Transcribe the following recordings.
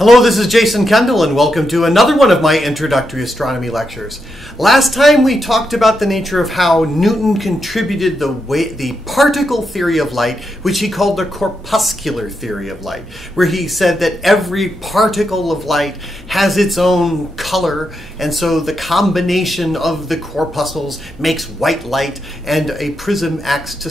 Hello, this is Jason Kendall, and welcome to another one of my introductory astronomy lectures. Last time we talked about the nature of how Newton contributed the way, the particle theory of light, which he called the corpuscular theory of light, where he said that every particle of light has its own color, and so the combination of the corpuscles makes white light, and a prism acts to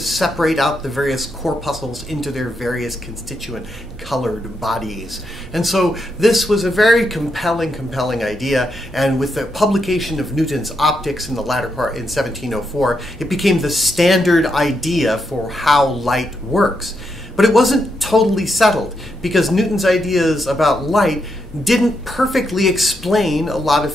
separate out the various corpuscles into their various constituent colored bodies. And so this was a very compelling, compelling idea. And with the publication of Newton's optics in the latter part in 1704, it became the standard idea for how light works. But it wasn't totally settled because Newton's ideas about light didn't perfectly explain a lot of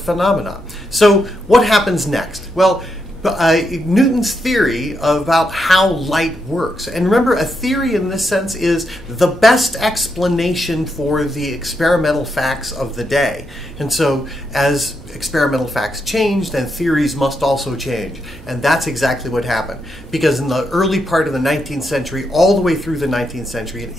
phenomena. So, what happens next? Well, uh, Newton's theory about how light works. And remember, a theory in this sense is the best explanation for the experimental facts of the day. And so, as experimental facts change, then theories must also change. And that's exactly what happened. Because in the early part of the 19th century, all the way through the 19th century and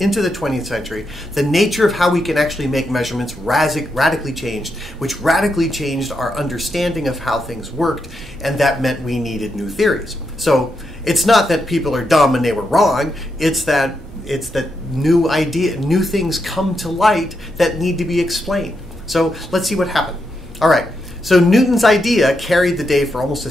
into the 20th century, the nature of how we can actually make measurements radically changed, which radically changed our understanding of how things worked, and that meant we needed new theories. So it's not that people are dumb and they were wrong, it's that it's that new idea new things come to light that need to be explained. So let's see what happened. All right. So Newton's idea carried the day for almost a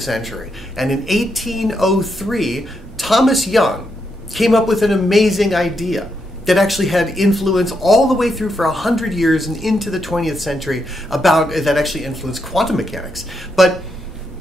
century. And in 1803, Thomas Young came up with an amazing idea that actually had influence all the way through for 100 years and into the 20th century about that actually influenced quantum mechanics. But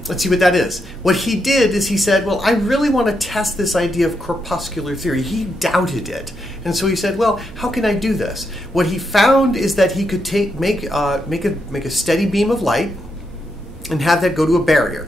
let's see what that is. What he did is he said, well, I really want to test this idea of corpuscular theory. He doubted it. And so he said, well, how can I do this? What he found is that he could take make uh, make a make a steady beam of light and have that go to a barrier.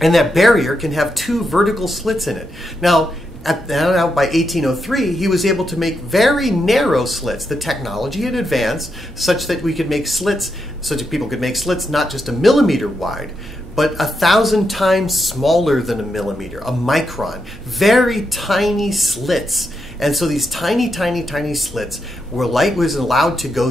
And that barrier can have two vertical slits in it. Now, at, by 1803, he was able to make very narrow slits. The technology had advanced such that we could make slits, such that people could make slits not just a millimeter wide, but a thousand times smaller than a millimeter, a micron. Very tiny slits. And so these tiny, tiny, tiny slits where light was allowed to go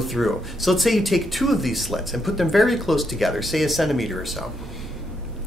through. So let's say you take two of these slits and put them very close together, say a centimeter or so.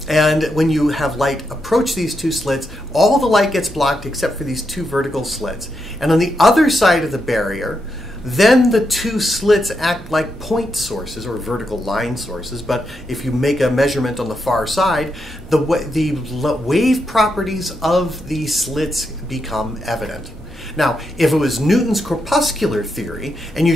And when you have light approach these two slits, all the light gets blocked except for these two vertical slits. And on the other side of the barrier, then the two slits act like point sources or vertical line sources. But if you make a measurement on the far side, the, the wave properties of these slits become evident. Now, if it was Newton's corpuscular theory, and you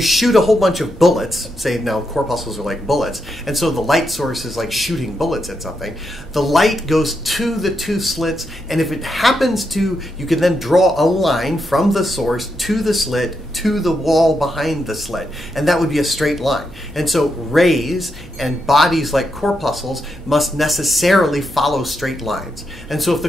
shoot a whole bunch of bullets, say now corpuscles are like bullets, and so the light source is like shooting bullets at something, the light goes to the two slits, and if it happens to, you can then draw a line from the source to the slit to the wall behind the slit, and that would be a straight line. And so rays and bodies like corpuscles must necessarily follow straight lines. And so if the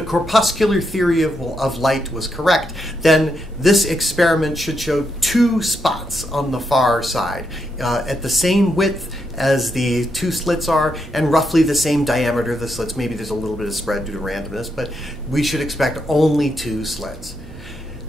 corpuscular theory of, of light was correct, then this experiment should show two spots on the far side uh, at the same width as the two slits are and roughly the same diameter of the slits. Maybe there's a little bit of spread due to randomness, but we should expect only two slits.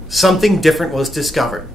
Something different was discovered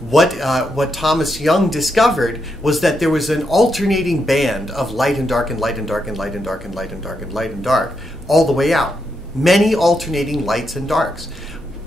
what uh, what Thomas Young discovered was that there was an alternating band of light and dark and light and dark and light and dark and light and dark and light and dark all the way out. Many alternating lights and darks.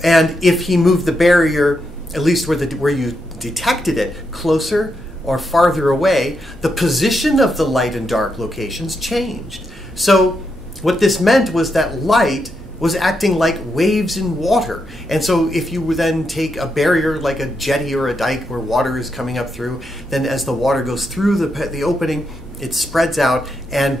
And if he moved the barrier, at least where the where you detected it, closer or farther away, the position of the light and dark locations changed. So what this meant was that light was acting like waves in water. And so if you then take a barrier like a jetty or a dike where water is coming up through, then as the water goes through the, the opening, it spreads out and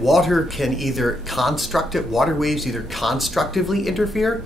water can either construct it, water waves either constructively interfere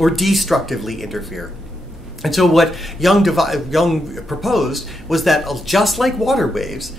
or destructively interfere. And so what Young, Young proposed was that just like water waves,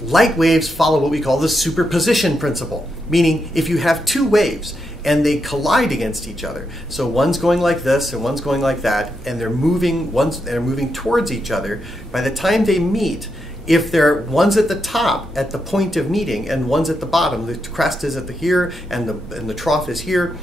light waves follow what we call the superposition principle, meaning if you have two waves and they collide against each other. So one's going like this and one's going like that, and they're moving one's they're moving towards each other. By the time they meet, if they're one's at the top at the point of meeting and one's at the bottom, the crest is at the here and the and the trough is here,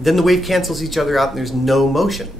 then the wave cancels each other out and there's no motion.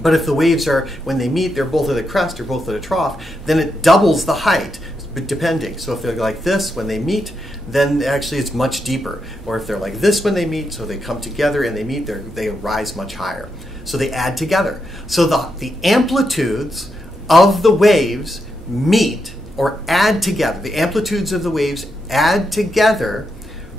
But if the waves are, when they meet, they're both at a crest or both at a trough, then it doubles the height, depending. So if they're like this when they meet, then actually it's much deeper. Or if they're like this when they meet, so they come together and they meet, they rise much higher. So they add together. So the, the amplitudes of the waves meet or add together. The amplitudes of the waves add together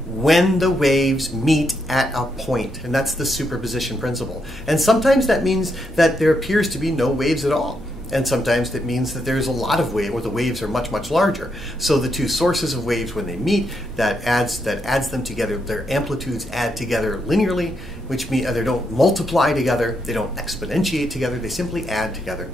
when the waves meet at a point, and that's the superposition principle. And sometimes that means that there appears to be no waves at all. And sometimes that means that there's a lot of wave, or the waves are much, much larger. So the two sources of waves, when they meet, that adds that adds them together. Their amplitudes add together linearly, which means uh, they don't multiply together, they don't exponentiate together, they simply add together.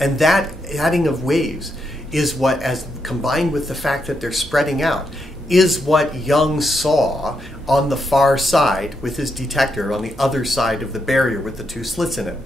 And that adding of waves is what, as combined with the fact that they're spreading out, is what Young saw on the far side with his detector on the other side of the barrier with the two slits in it.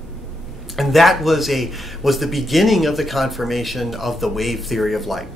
And that was a was the beginning of the confirmation of the wave theory of light.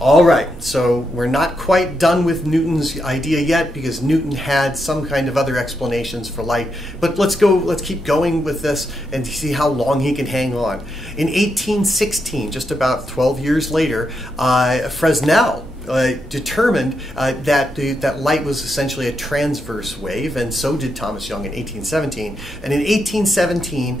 All right, so we're not quite done with Newton's idea yet because Newton had some kind of other explanations for light. But let's go, let's keep going with this and see how long he can hang on. In 1816, just about 12 years later, uh, Fresnel uh, determined uh, that the, that light was essentially a transverse wave, and so did Thomas Young in 1817. And in 1817,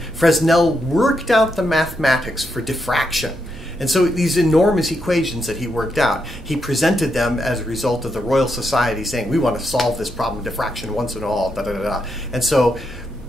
Fresnel worked out the mathematics for diffraction. And so these enormous equations that he worked out, he presented them as a result of the Royal Society saying, we want to solve this problem of diffraction once and all, da da da da. And so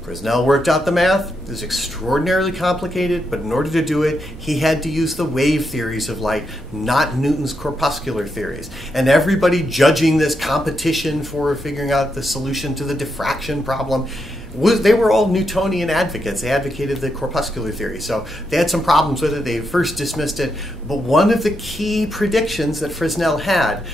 Fresnel worked out the math. It was extraordinarily complicated, but in order to do it, he had to use the wave theories of light, not Newton's corpuscular theories. And everybody judging this competition for figuring out the solution to the diffraction problem was, they were all Newtonian advocates. They advocated the corpuscular theory. So they had some problems with it. They first dismissed it. But one of the key predictions that Fresnel had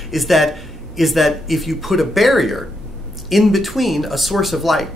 is that, is that if you put a barrier in between a source of light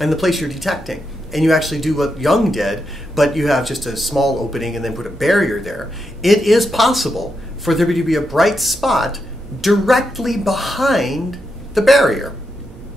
and the place you're detecting, and you actually do what Young did, but you have just a small opening and then put a barrier there, it is possible for there to be a bright spot directly behind the barrier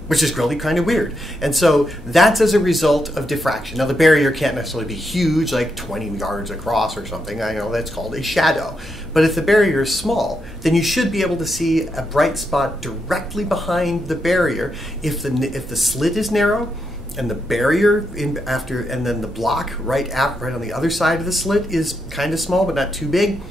which is really kind of weird. And so that's as a result of diffraction. Now the barrier can't necessarily be huge, like 20 yards across or something. I know that's called a shadow. But if the barrier is small, then you should be able to see a bright spot directly behind the barrier. If the if the slit is narrow, and the barrier in after and then the block right at right on the other side of the slit is kind of small but not too big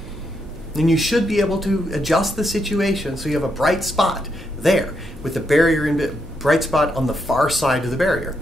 then you should be able to adjust the situation so you have a bright spot there with the barrier in bright spot on the far side of the barrier.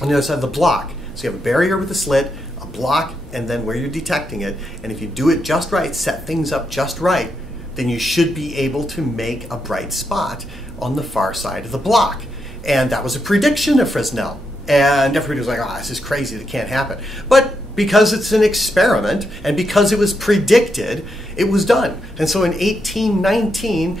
On the other side of the block. So you have a barrier with a slit, a block, and then where you're detecting it. And if you do it just right, set things up just right, then you should be able to make a bright spot on the far side of the block. And that was a prediction of Fresnel. And everybody was like, oh, this is crazy, that can't happen. But because it's an experiment and because it was predicted, it was done. And so in 1819,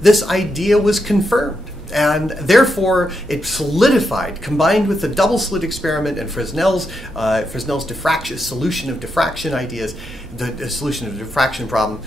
this idea was confirmed. And therefore, it solidified, combined with the double slit experiment and Fresnel's, uh, Fresnel's diffraction, solution of diffraction ideas, the, the solution of the diffraction problem,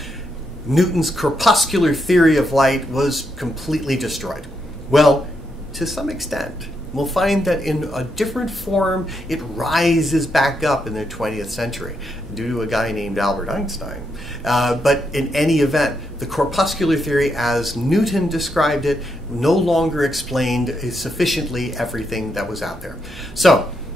Newton's corpuscular theory of light was completely destroyed. Well, to some extent we'll find that in a different form it rises back up in the 20th century due to a guy named Albert Einstein. Uh, but in any event, the corpuscular theory as Newton described it no longer explained sufficiently everything that was out there. So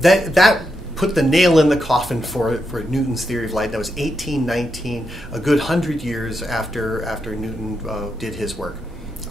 that, that put the nail in the coffin for, for Newton's theory of light. That was 1819, a good hundred years after, after Newton uh, did his work.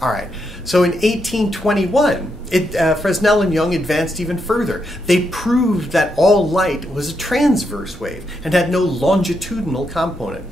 All right. So in 1821, it, uh, Fresnel and Young advanced even further. They proved that all light was a transverse wave and had no longitudinal component.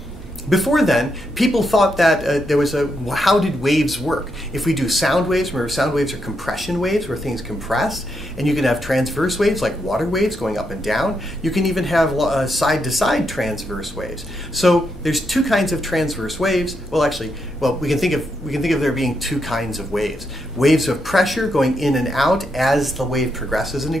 Before then, people thought that uh, there was a how did waves work? If we do sound waves, remember sound waves are compression waves where things compress, and you can have transverse waves like water waves going up and down. You can even have side to side transverse waves. So there's two kinds of transverse waves. Well, actually, well we can think of we can think of there being two kinds of waves: waves of pressure going in and out as the wave progresses in a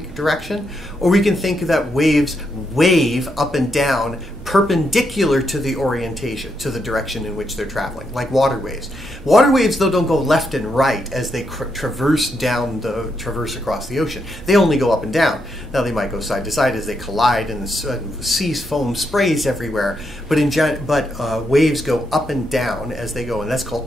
direction, or we can think that waves wave up and down perpendicular to the orientation, to the direction in which they're traveling, like water waves. Water waves, though, don't go left and right as they traverse down the traverse across the ocean. They only go up and down. Now they might go side to side as they collide, and the uh, seas foam sprays everywhere. But in but uh, waves go up and down as they go, and that's called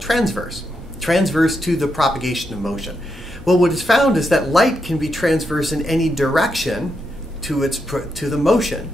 transverse. Transverse to the propagation of motion. Well, what is found is that light can be transverse in any direction to its to the motion,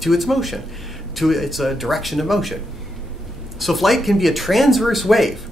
to its motion, to its uh, direction of motion. So light can be a transverse wave,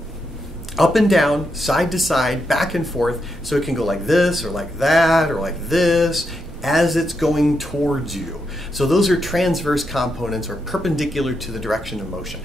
up and down, side to side, back and forth. So it can go like this or like that or like this as it's going towards you. So those are transverse components or perpendicular to the direction of motion.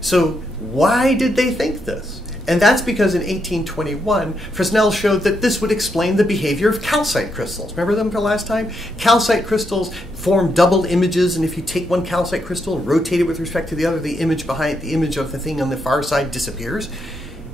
So why did they think this? And that's because in 1821, Fresnel showed that this would explain the behavior of calcite crystals. Remember them from last time? Calcite crystals form double images, and if you take one calcite crystal and rotate it with respect to the other, the image behind the image of the thing on the far side disappears.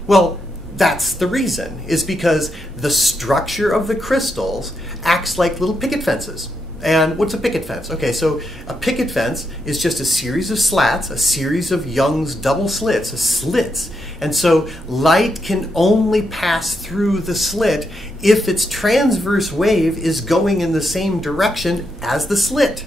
Well, that's the reason, is because the structure of the crystals acts like little picket fences. And what's a picket fence? Okay, so a picket fence is just a series of slats, a series of Young's double slits, a slits. And so light can only pass through the slit if its transverse wave is going in the same direction as the slit.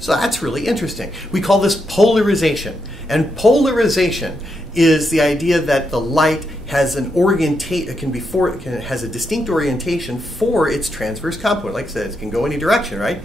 So that's really interesting. We call this polarization. And polarization is the idea that the light has an orientate, it can be for, it can, has a distinct orientation for its transverse component. Like I said, it can go any direction, right?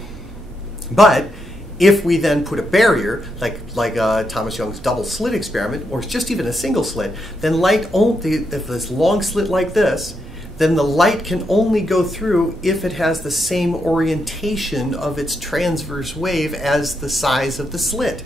But if we then put a barrier, like like uh, Thomas Young's double slit experiment, or just even a single slit, then light only if this long slit like this, then the light can only go through if it has the same orientation of its transverse wave as the size of the slit.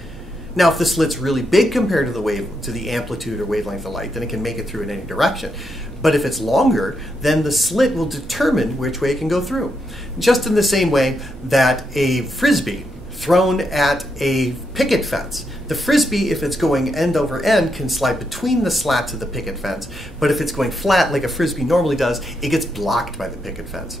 Now, if the slit's really big compared to the wave to the amplitude or wavelength of light, then it can make it through in any direction. But if it's longer, then the slit will determine which way it can go through. Just in the same way that a frisbee thrown at a picket fence. The frisbee, if it's going end over end, can slide between the slats of the picket fence. But if it's going flat, like a frisbee normally does, it gets blocked by the picket fence.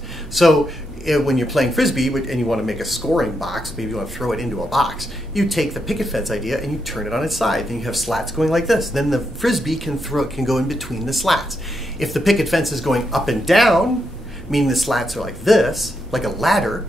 So it, when you're playing frisbee and you want to make a scoring box, maybe you want to throw it into a box, you take the picket fence idea and you turn it on its side. Then you have slats going like this. Then the frisbee can throw can go in between the slats. If the picket fence is going up and down, meaning the slats are like this, like a ladder,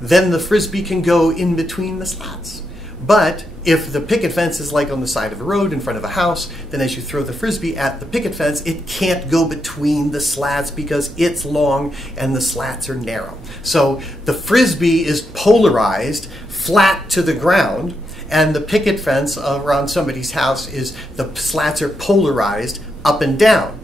then the frisbee can go in between the slats. But if the picket fence is like on the side of a road in front of a house, then as you throw the frisbee at the picket fence, it can't go between the slats because it's long and the slats are narrow. So the frisbee is polarized flat to the ground, and the picket fence around somebody's house is the slats are polarized up and down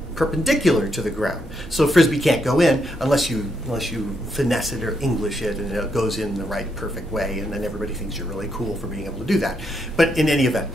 perpendicular to the ground. So frisbee can't go in unless you unless you finesse it or English it and it goes in the right perfect way and then everybody thinks you're really cool for being able to do that. But in any event,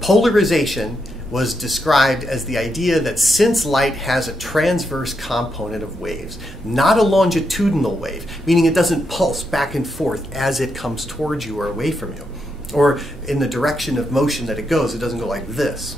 polarization was described as the idea that since light has a transverse component of waves, not a longitudinal wave, meaning it doesn't pulse back and forth as it comes towards you or away from you, or in the direction of motion that it goes, it doesn't go like this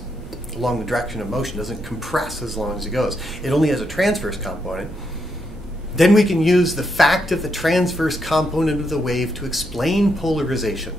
along the direction of motion doesn't compress as long as it goes. It only has a transverse component. Then we can use the fact of the transverse component of the wave to explain polarization.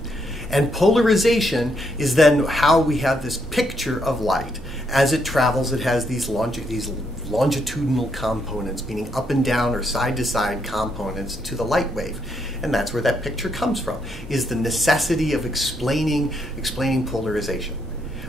And polarization is then how we have this picture of light. As it travels, it has these, longi these longitudinal components, meaning up and down or side to side components to the light wave. And that's where that picture comes from, is the necessity of explaining, explaining polarization.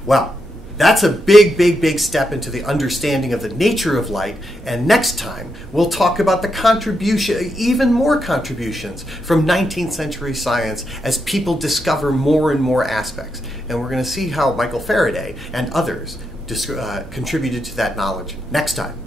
Well, that's a big, big, big step into the understanding of the nature of light. And next time, we'll talk about the contribution, even more contributions from 19th century science as people discover more and more aspects. And we're going to see how Michael Faraday and others uh, contributed to that knowledge next time.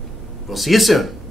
We'll see you soon.